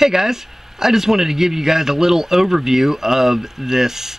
Hey guys, I just wanted to give you guys a little overview of this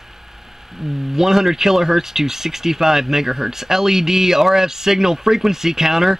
100 kilohertz to 65 megahertz LED RF signal frequency counter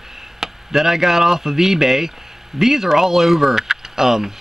that I got off of eBay. These are all over um,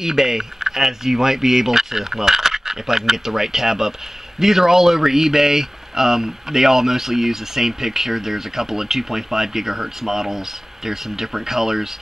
eBay as you might be able to, well, if I can get the right tab up. These are all over eBay. Um, they all mostly use the same picture. There's a couple of 2.5 gigahertz models. There's some different colors.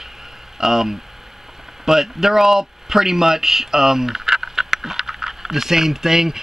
Um, but they're all pretty much um, the same thing.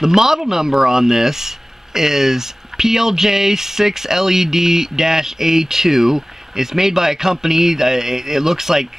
The model number on this is PLJ6LED-A2. It's made by a company that it looks like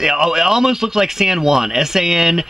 it almost looks like San Juan, S-A-N-J-I-A-N,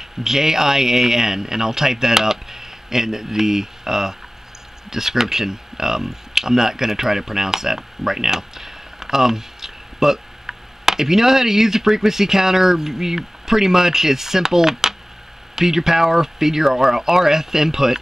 and I'll type that up in the uh, description. Um, I'm not going to try to pronounce that right now. Um, but if you know how to use the frequency counter, you pretty much it's simple. Feed your power, feed your RF input.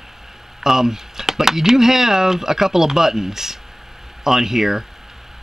Um, but you do have a couple of buttons on here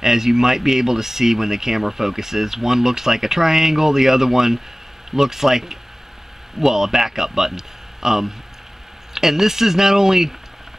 as you might be able to see when the camera focuses. One looks like a triangle, the other one looks like, well, a backup button. Um, and this is not only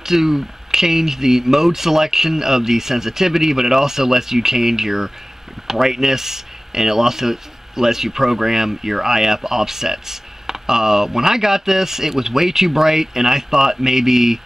to change the mode selection of the sensitivity, but it also lets you change your brightness and it also lets you program your IF offsets. Uh, when I got this, it was way too bright, and I thought maybe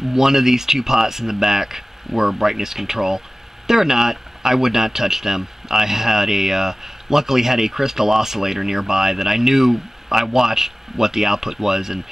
one of these two pots in the back were brightness control. They're not. I would not touch them. I had a, uh, luckily had a crystal oscillator nearby that I knew I watched what the output was and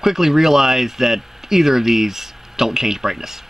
quickly realized that either of these don't change brightness.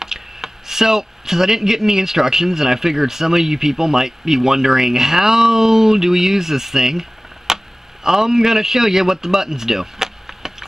So, since I didn't get any instructions, and I figured some of you people might be wondering, how do we use this thing? I'm to show you what the buttons do.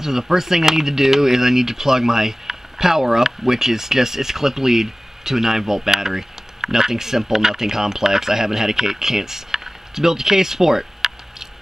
So the first thing I need to do is I need to plug my power up, which is just, it's clip lead to a 9 volt battery. Nothing simple, nothing complex. I haven't had a chance to build a case for it.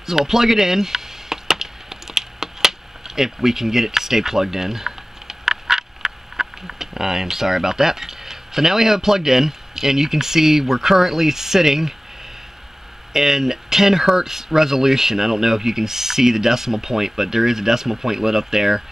So I'll plug it in, if we can get it to stay plugged in. I am sorry about that. So now we have it plugged in, and you can see we're currently sitting in 10 hertz resolution. I don't know if you can see the decimal point, but there is a decimal point lit up there,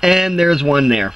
and there's one there.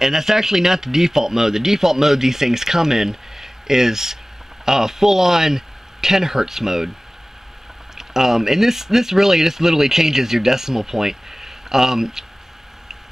And that's actually not the default mode. The default mode these things come in is uh, full-on 10 hertz mode. Um, and this this really this literally changes your decimal point. Um,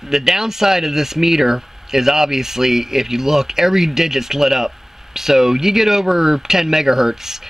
the downside of this meter is obviously, if you look, every digit's lit up. So you get over 10 megahertz,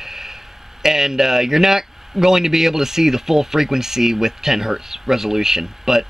and uh, you're not going to be able to see the full frequency with 10 hertz resolution, but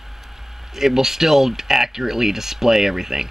it will still accurately display everything.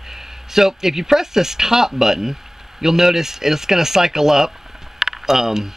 So if you press this top button, you'll notice it's going to cycle up. Um,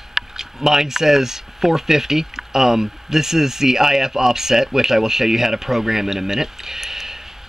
mine says 450. Um, this is the IF offset, which I will show you how to program in a minute.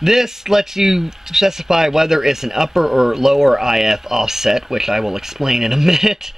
This lets you specify whether it's an upper or lower IF offset, which I will explain in a minute.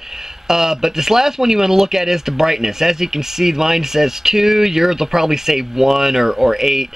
Uh, but this last one you want to look at is the brightness. As you can see, mine says 2, yours will probably say 1 or, or 8.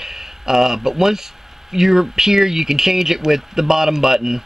Uh, but once you're here, you can change it with the bottom button.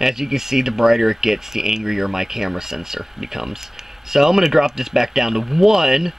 As you can see, the brighter it gets, the angrier my camera sensor becomes. So I'm going to drop this back down to 1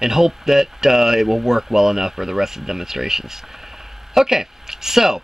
and hope that uh, it will work well enough for the rest of the demonstrations. Okay, so,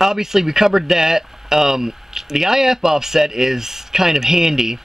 obviously we covered that. Um, the IF offset is kind of handy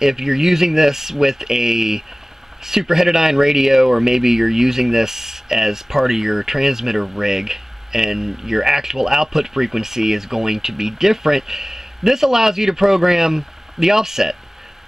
if you're using this with a super heterodyne radio or maybe you're using this as part of your transmitter rig and your actual output frequency is going to be different. This allows you to program the offset.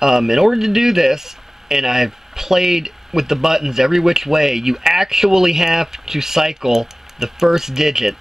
Um, in order to do this, and I've played with the buttons every which way, you actually have to cycle the first digit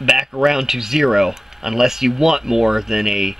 back around to zero unless you want more than a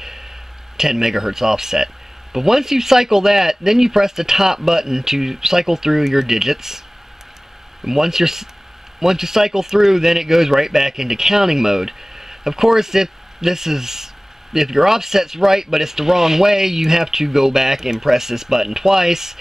10 megahertz offset. But once you cycle that, then you press the top button to cycle through your digits. And once you're once you cycle through, then it goes right back into counting mode. Of course, if this is if your offset's right but it's the wrong way, you have to go back and press this button twice.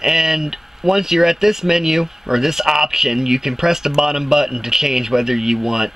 And once you're at this menu or this option, you can press the bottom button to change whether you want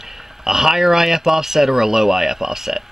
a higher IF offset or a low IF offset.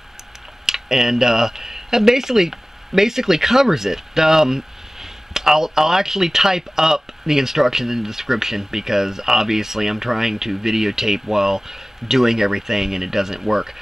And uh, that basically basically covers it. Um, I'll, I'll actually type up the instructions in the description because obviously I'm trying to videotape while doing everything and it doesn't work.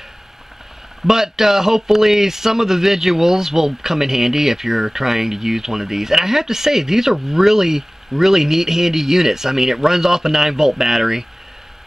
But uh, hopefully some of the visuals will come in handy if you're trying to use one of these. And I have to say, these are really, really neat, handy units. I mean, it runs off a 9 volt battery.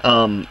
Um,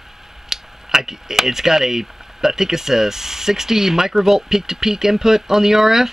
I, it's got a, I think it's a 60 microvolt peak-to-peak -peak input on the RF.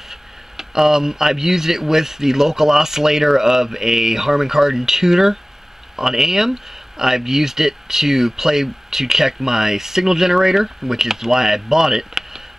Um, I've used it with the local oscillator of a Harman Kardon tuner on AM. I've used it to play to check my signal generator, which is why I bought it.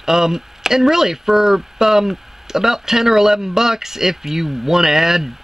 Um, and really, for um, about 10 or 11 bucks, if you want to add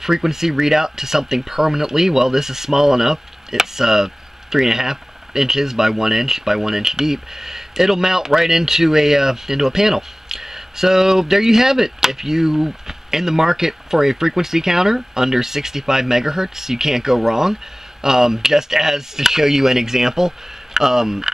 frequency readout to something permanently, well, this is small enough. It's uh, three and a half inches by one inch by one inch deep. It'll mount right into a uh, into a panel. So there you have it. If you in the market for a frequency counter under 65 megahertz, you can't go wrong. Um, just as to show you an example, um,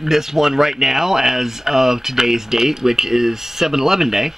this one right now, as of today's date, which is 7-Eleven day,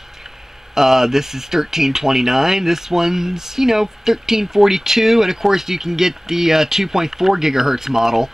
uh, this is 1329. This one's, you know, 1342. And of course, you can get the uh, 2.4 gigahertz model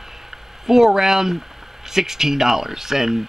for around $16. And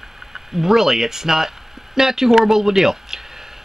really, it's not not too horrible of a deal.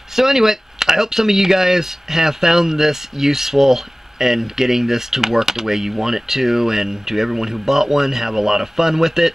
So anyway, I hope some of you guys have found this useful and getting this to work the way you want it to and to everyone who bought one have a lot of fun with it.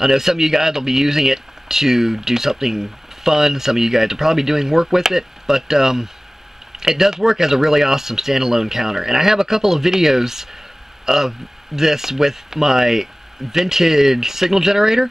I know some of you guys will be using it to do something fun. Some of you guys are probably doing work with it, but um, it does work as a really awesome standalone counter. And I have a couple of videos of this with my vintage signal generator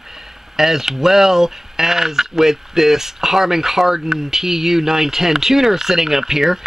as well as with this Harman Kardon TU910 tuner sitting up here.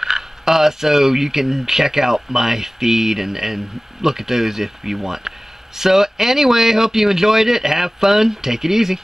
Uh, so you can check out my feed and, and look at those if you want. So anyway, hope you enjoyed it. Have fun. Take it easy.